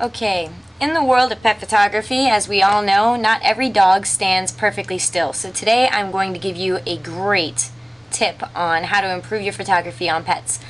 Okay, in the world of pet photography, as we all know, not every dog stands perfectly still. So today I'm going to give you a great tip on how to improve your photography on pets.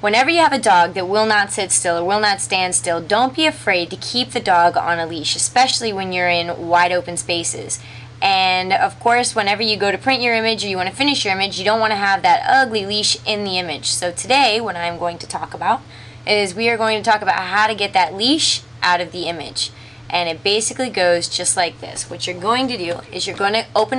Whenever you have a dog that will not sit still or will not stand still, don't be afraid to keep the dog on a leash, especially when you're in wide open spaces. And of course, whenever you go to print your image or you want to finish your image, you don't want to have that ugly leash in the image. So today, what I'm going to talk about is we are going to talk about how to get that leash out of the image. And it basically goes just like this. What you're going to do is you're going to open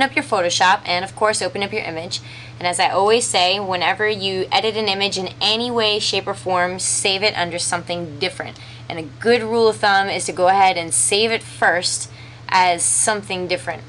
up your Photoshop and of course open up your image. And as I always say, whenever you edit an image in any way, shape, or form, save it under something different. And a good rule of thumb is to go ahead and save it first as something different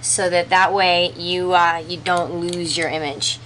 so that that way you uh, you don't lose your image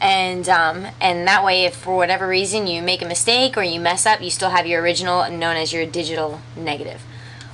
and um, and that way if for whatever reason you make a mistake or you mess up you still have your original known as your digital negative.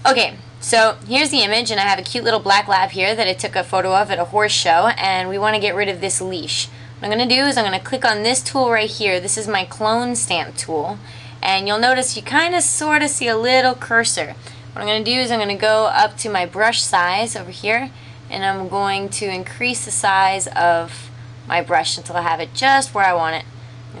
Okay so here's the image and I have a cute little black lab here that I took a photo of at a horse show and we want to get rid of this leash. What I'm going to do is I'm going to click on this tool right here. This is my clone stamp tool. And you'll notice you kind of sort of see a little cursor. What I'm going to do is I'm going to go up to my brush size over here and I'm going to increase the size of my brush until I have it just where I want it. I'm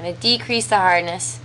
going to decrease the hardness.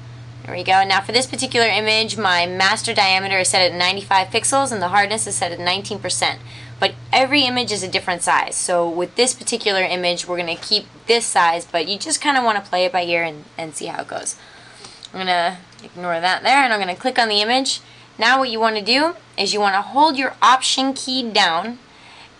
There we go. Now for this particular image, my master diameter is set at 95 pixels and the hardness is set at 19%. But every image is a different size. So with this particular image, we're going to keep this size, but you just kind of want to play it by ear and, and see how it goes. I'm going to ignore that there and I'm going to click on the image. Now what you want to do is you want to hold your option key down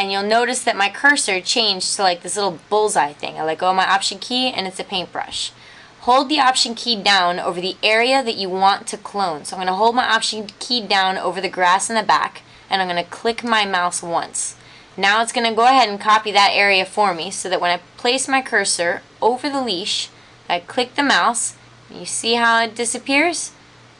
and you'll notice that my cursor changed to like this little bullseye thing. I let go of my option key and it's a paintbrush. Hold the option key down over the area that you want to clone. So I'm going to hold my option key down over the grass in the back and I'm going to click my mouse once. Now it's going to go ahead and copy that area for me so that when I place my cursor over the leash, I click the mouse, you see how it disappears?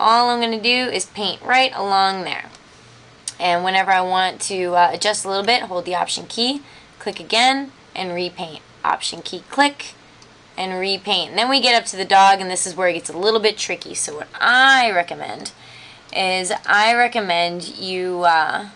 All I'm going to do is paint right along there. And whenever I want to uh, adjust a little bit, hold the option key, click again, and repaint. Option key, click, and repaint. And then we get up to the dog, and this is where it gets a little bit tricky. So what I recommend is I recommend you uh,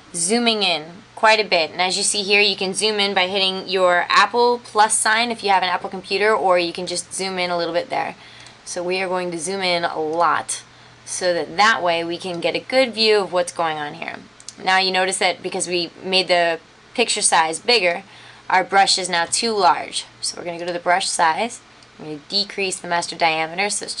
zooming in quite a bit. And as you see here, you can zoom in by hitting your Apple plus sign if you have an Apple computer, or you can just zoom in a little bit there. So we are going to zoom in a lot so that that way we can get a good view of what's going on here. Now you notice that because we made the picture size bigger, our brush is now too large. So we're going to go to the brush size. I'm going to decrease the master diameter so it's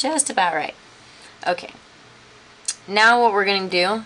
just about right. Okay. Now what we're going to do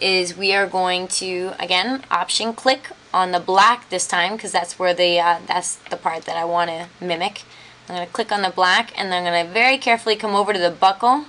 is we are going to, again, option click on the black this time because that's where the, uh, that's the part that I want to mimic. I'm going to click on the black and then I'm going to very carefully come over to the buckle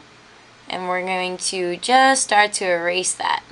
and we're going to just start to erase that.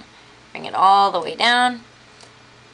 Bring it all the way down.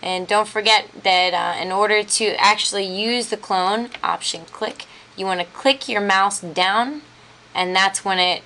And don't forget that uh, in order to actually use the clone, option click, you want to click your mouse down and that's when it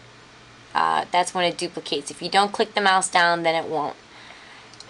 uh, that's when it duplicates. If you don't click the mouse down, then it won't.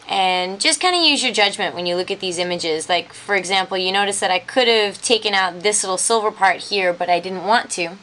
And just kind of use your judgment when you look at these images. Like, for example, you notice that I could have taken out this little silver part here, but I didn't want to.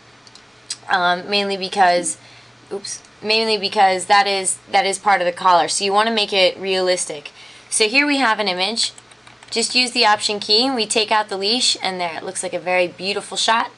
Um, mainly because oops, mainly because that is that is part of the collar. So you want to make it realistic. So here we have an image. Just use the option key. We take out the leash and there it looks like a very beautiful shot.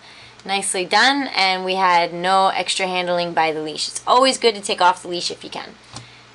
Nicely done and we had no extra handling by the leash. It's always good to take off the leash if you can.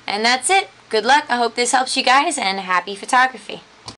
And that's it. Good luck. I hope this helps you guys and happy photography.